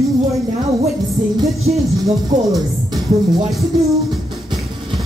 You are now witnessing the changing of colors from white to blue,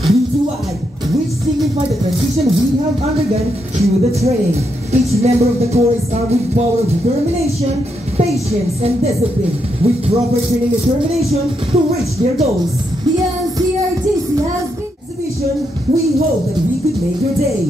blue to white, which signify the transition we have undergone through the training. Each member of the corps is armed with power of determination, patience, and discipline, with proper training and determination to reach their goals. The NCRTC has been Exhibition, we hope that we could make your day.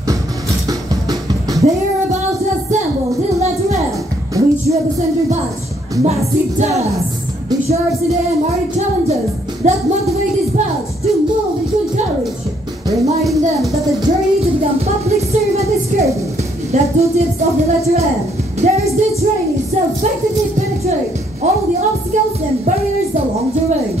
Represent batch, Masibtalas. Sharps in them are the challenges that motivate this batch to move with courage, reminding them that the journey to become public servant is curvy. The two tips of the letter M. There is the training to effectively penetrate all the obstacles and barriers along the way.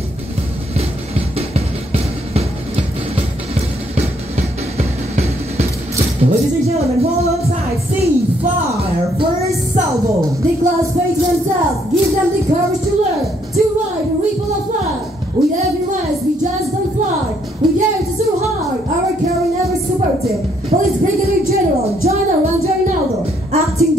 Ladies and gentlemen, hold on tight.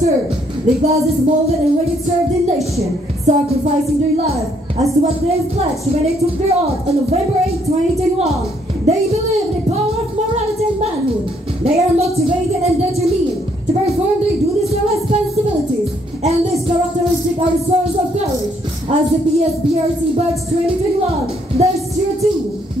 The class is molded and ready to serve the nation, sacrificing their life as to what they have pledged when they took their oath on November 8, 2021. They believe in the power of morality and manhood. They are motivated and determined to perform their duties and responsibilities, and this characteristic are the source of courage. As the PSBRC Batch 2021, there's 02,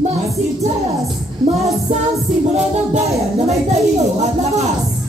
Masibtalas, Masang simbolo ng bayan na may talino at lakas.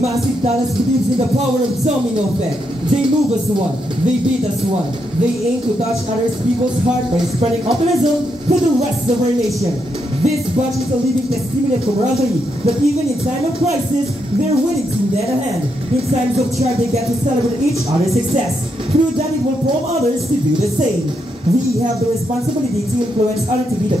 Massive Dallas believes in the power of domino effect. They move us one, they beat us one. They aim to touch other people's heart by spreading optimism to the rest of our nation. This bunch is a living testimony of camaraderie that even in time of crisis, they're willing to lend a hand. In times of trial, they get to celebrate each other's success. Through that, it will prompt others to do the same. We have the responsibility to influence others to be the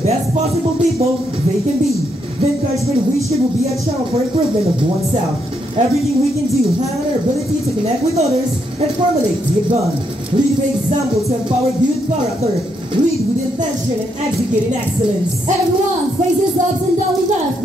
best possible people they can be. The encouragement we should will be a channel for improvement of oneself. Everything we can do, have our ability to connect with others and formulate the bond. Lead by example to empower good character. Lead with intention and execute in excellence. Everyone faces ups and downs in life,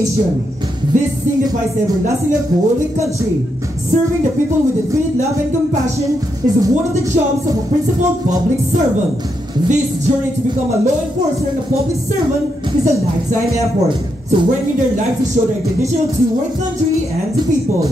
nation. This signifies everlasting for the country. Serving the people with infinite love and compassion is one of the jobs of a principled public servant. This journey to become a law enforcer and a public servant is a lifetime effort, So, surrendering their life to show their unconditional to our country and to people.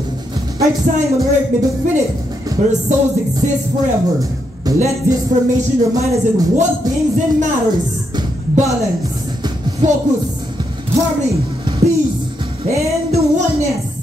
Our time on earth may be finite, but our souls exist forever. Let this formation remind us in what things it matters. Balance, focus, harmony, peace, and oneness.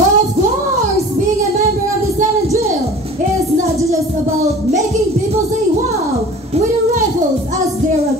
Of course, being a member of the 7th drill is not just about making people say wow with the rifles as they're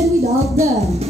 without them.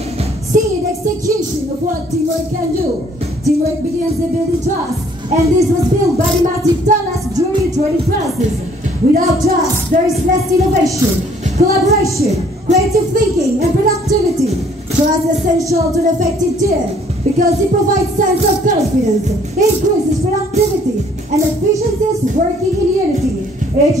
See the execution of what teamwork can do. Teamwork begins in building trust, and this was built by the Masibtalas during the training process. Without trust, there is less innovation, collaboration, creative thinking, and productivity. Trust is essential to an effective team because it provides sense of confidence, increases productivity, and efficiencies working in unity. It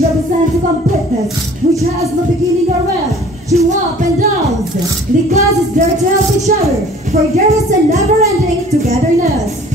represents a completeness which has no beginning or end, through up and downs. The class is there to help each other, for there is a never-ending togetherness.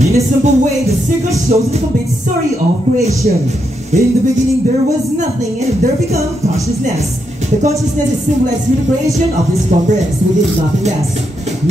In a simple way, the circle shows the complete story of creation. In the beginning, there was nothing, and there became consciousness. The consciousness is symbolized through the creation of this conference within nothingness.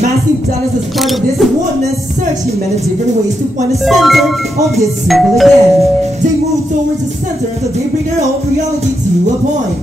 Masibtalas as part of this oneness, searching many different ways to find the center of this circle again. They move towards the center until they bring their own reality to a point.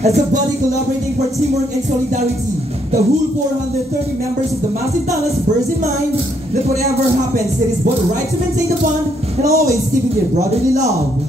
As a body collaborating for teamwork and solidarity, the whole 430 members of the Masibtalas bears in mind that whatever happens, it is both right to maintain the bond and always keeping their brotherly love.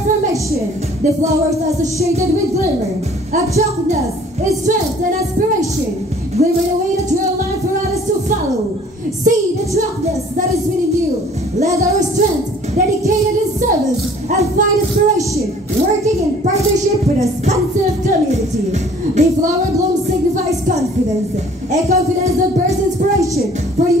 The flowers associated with glimmer, attractiveness, strength, and aspiration. Glimmer the way the trail line for others to follow. See the attractiveness that is within you. Let our strength, dedicated in service, and find inspiration, working in partnership with a expansive community. The flower bloom signifies confidence, a confidence that bursts inspiration for the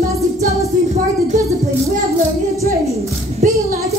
Masibtalas to impart the discipline we have learned in the training. Be like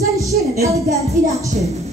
intention and And- elegant in action.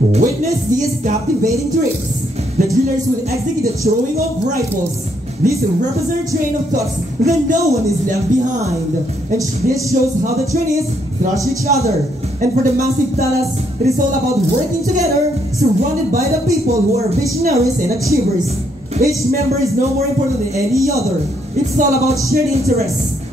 Witness these captivating tricks. The drillers will execute the throwing of rifles. This represents a train of thoughts that no one is left behind. And this shows how the trainees crush each other. And for the Masibtalas, it is all about working together, surrounded by the people who are visionaries and achievers. Each member is no more important than any other. It's all about shared interests,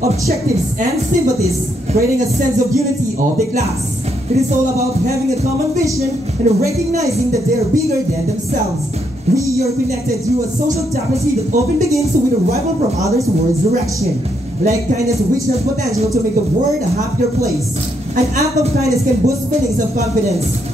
objectives, and sympathies, creating a sense of unity of the class. It is all about having a common vision and recognizing that they are bigger than themselves. We are connected through a social tapestry that often begins with arrival from others towards direction. Like kindness which has potential to make the world a happier place. An act of kindness can boost feelings of confidence,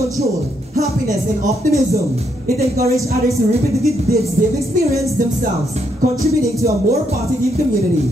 control, happiness, and optimism. It encourages others to repeat the good deeds they've experienced themselves, contributing to a more positive community.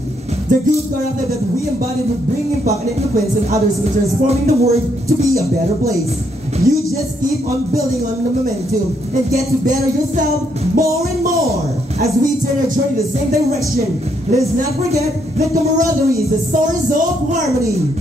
The good character that we embody will bring impact and influence on others in transforming the world to be a better place. You just keep on building on the momentum and get to better yourself more and more. As we turn our journey the same direction, let us not forget that camaraderie is the source of harmony.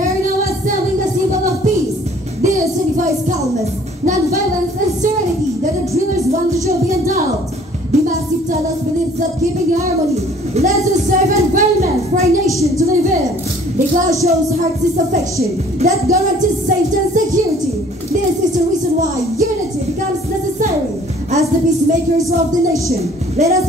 They're now assembling the symbol of peace. This signifies calmness, non-violence, and serenity that the dreamers want to show beyond doubt. The Masibtalas believes that keeping harmony lets us serve environment for a nation to live in. The cloud shows heart's affection that guarantees safety and security. This is the reason why unity becomes necessary as the peacemakers of the nation. Let us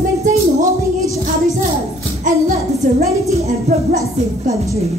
maintain holding each other's hands and let the serenity and progressive country.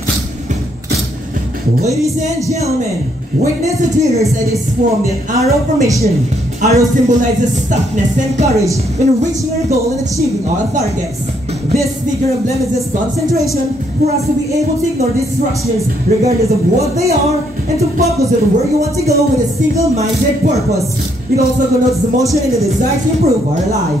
Ladies and gentlemen, witness the drillers that is formed in arrow formation. Arrow symbolizes toughness and courage in reaching our goal and achieving our targets. This figure emblemizes concentration for us to be able to ignore distractions regardless of what they are and to focus on where you want to go with a single-minded purpose. It also connotes the motion and the desire to improve our life.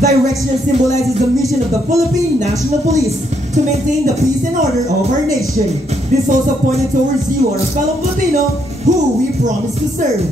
Direction symbolizes the mission of the Philippine National Police to maintain the peace and order of our nation. This also pointed towards you, our fellow Filipino, who we promise to serve.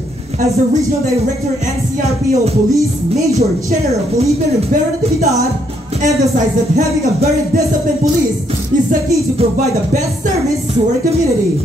As the Regional Director and CRPO Police Major General Felipe Rivera Natividad emphasized that having a very disciplined police is the key to provide the best service to our community.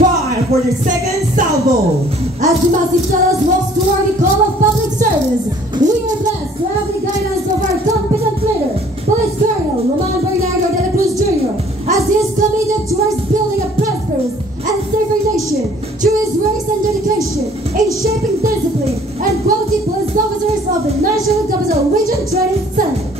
Fire for the second As the Masibtalas walks toward call of public service, we are blessed to have the guidance of our competent leader, Police Colonel Roman Bernardo de la Cruz Jr., as he is committed towards building a prosperous and safer nation through his works and dedication in shaping discipline and quality police officers of the National Capital Region Training Center.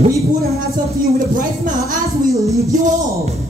We put our hands up to you with a bright smile as we leave you all.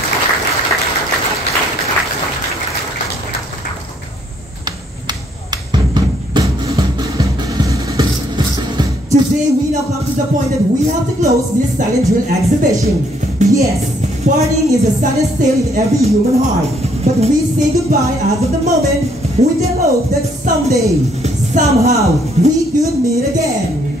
Today we now come to the point that we have to close this silent drill exhibition. Yes, partying is a silent tale in every human heart. But we say goodbye as of the moment with the hope that someday, somehow, we could meet again.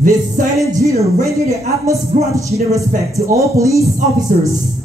This silent driller rendered their utmost gratitude and respect to all police officers.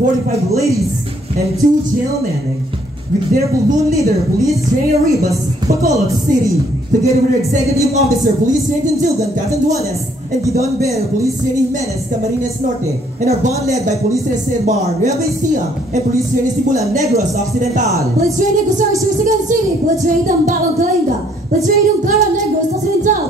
45 ladies and two gentlemen, with their balloon leader, Police Trainer Rivas, Bacolod City, together with their executive officer, Police Trainer Tintilgan Catanduanes, and Gidon Bell, Police Trainer Jimenez, Camarines Norte, and our bond led by Police Trainer Sedbar, Nueva Ecija, and Police Trainer Sibulan Negros Occidental. Police Training Kusar Sursigan City, Police Training Tambacan Kalinga, Police Training Cara Negros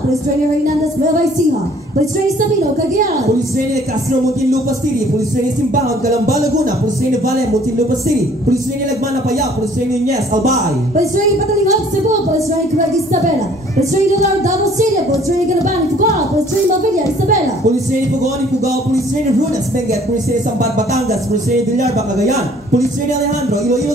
Occidental, Police Training Hernandez Nueva Ecija, Police Training Sabino Cagayan, Police Trainer Castro Muntinlupa City, Police Trainer Simbahan, Calamba Laguna, Police Trainer Valle, Muntinlupa City, Police Trainer Lagmana Paya, Police Trainer Nunez, Albay. Police Training Patalingog Cebu, Police Training Craig Isabela, Police Training Lord Davao City, Police Training Calaban Fugao, Police Training Mavilla Isabela, Police Trainer Pugon, Ifugao, Police Trainer Runas, Benguet, Police Trainer Sambat, Batangas, Police Trainer Villarba, Cagayan, Police Trainer Alejandro, Iloilo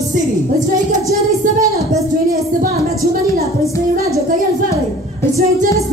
City. Police Training Cachena Isabela, Police Training Esteban, Metro Manila, Police Training Radyo, Cagayan Valley, Police Training Dennis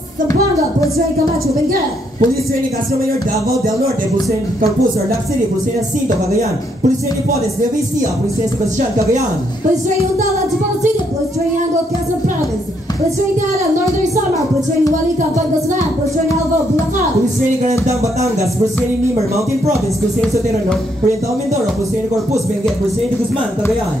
Zamboanga, Police Training Camacho, Benguet, Police Training Castro Mayor Davao del Norte, Police Training Corpus, Orlac City, Police Training Cinto, Cagayan, Police Training Podes, Nueva Ecija, Police Training Sebastian, Cagayan. Police Training Undala, Antipolo City, Police Training Ango, Quezon Province, Police Training Alam, Northern Samar, Walika, Pangasinan, Police Training Alvo, Bulacan, Police Training Carandang, Batangas, Police Training Nimar, Mountain Province, Police Training Sotero, Oriental Mindoro, Police Training Corpus, Benguet, Police Training Guzman, Cagayan.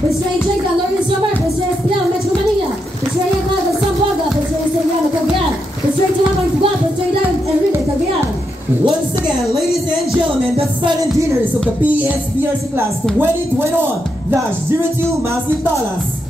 Police Training Checa, Northern Samar, Police Training Espial, Metro Manila, Police Training Aclaga, Zamboanga, Once again, ladies and gentlemen, the silent winners of the PSBRC class 2021-02 Masibtalas.